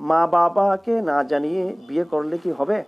মা বাবাকে না জানিয়ে বিয়ে করলে কি হবে?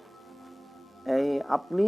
এই আপনি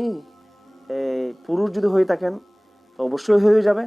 পুরুষ যদি হয়ে থাকেন, তো অবশ্যই হয়ে যাবে।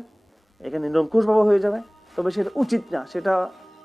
এখানে নিরঙ্কুশভাবে হয়ে যাবে। তবে সেটা উচিত না, সেটা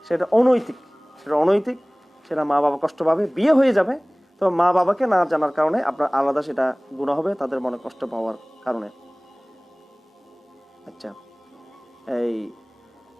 সেটা অনৈতিক সেটা অনৈতিক। সেটা মা বাবা কষ্ট পাবে, বিয়ে হয়ে যাবে। তো মা বাবাকে না জানার কারণে আপনার আলাদা সেটা গুণা হবে তাদের মনে কষ্ট পাওয়ার কারণে। আচ্ছা এই,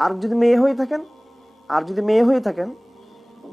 আর যদি মেয়ে হয়ে থাকেন, আর যদি মেয়ে হয়ে থাকেন,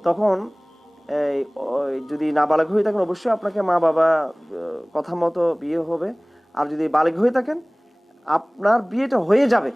তখন যদি নাবালক হয়ে থাকেন, অবশ্যই আপনাকে মা বাবা কথা মতো বিয়ে হবে। আর যদি বালিক হয়ে থাকেন, আপনার বিয়েটা হয়ে যাবে।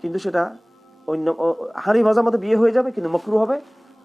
কিন্তু সেটা অন্য হারি মজার মতো বিয়ে হয়ে যাবে, কিন্তু মকরু হবে।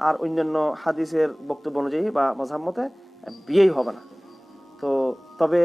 আর অন্যান্য হাদিসের বক্তব্য অনুযায়ী বা মজার মতে, বিয়েই হবে না। তো তবে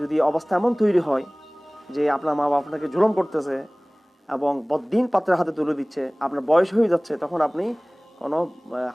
যদি অবস্থা এমন তৈরি হয় যে আপনার মা বাবা আপনাকে জুলম করতেছে এবং বদিন পাত্রের হাতে তুলে দিচ্ছে, আপনার বয়স হয়ে যাচ্ছে, তখন আপনি কোনো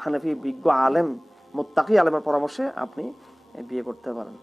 হানাফি বিজ্ঞ আলেম মোত্তাকি আলেমের পরামর্শে আপনি বিয়ে করতে পারেন।